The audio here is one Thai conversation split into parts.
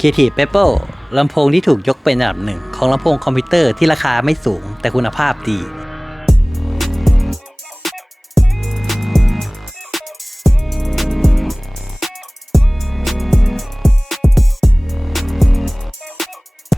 Creative Pebble ลำโพงที่ถูกยกเป็นอันดับหนึ่งของลำโพงคอมพิวเตอร์ที่ราคาไม่สูงแต่คุณภาพดี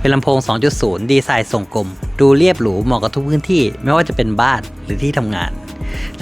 เป็นลำโพง 2.0 ดีไซน์ทรงกลม ดูเรียบหรูเหมาะกับทุกพื้นที่ ไม่ว่าจะเป็นบ้านหรือที่ทำงาน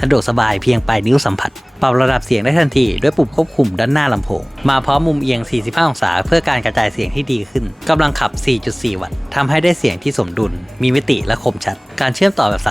สะดวกสบายเพียงปลายนิ้วสัมผัส ปรับระดับเสียงได้ทันทีด้วยปุ่มควบคุมด้านหน้าลำโพง มาพร้อมมุมเอียง 45 องศา เพื่อการกระจายเสียงที่ดีขึ้นกำลังขับ 4.4 วัตต์ทำให้ได้เสียงที่สมดุล มีมิติและคมชัด การเชื่อมต่อแบบ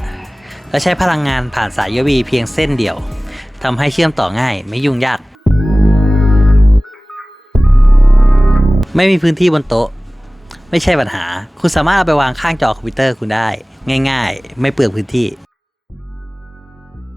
3.5 และใช้พลังงานผ่านสาย USB เพียงเส้นเดียวทำให้เชื่อมต่อง่ายไม่ยุ่งยาก ไม่มีพื้นที่บนโต๊ะ ไม่ใช่ปัญหา คุณสามารถเอาไปวางข้างจอคอมพิวเตอร์คุณได้ ง่าย ๆ ไม่เปลืองพื้นที่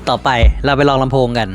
ต่อไปเราไปลองลำโพงกัน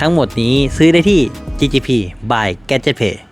ทั้งหมดนี้ซื้อได้ที่ GGP by Gadget Pay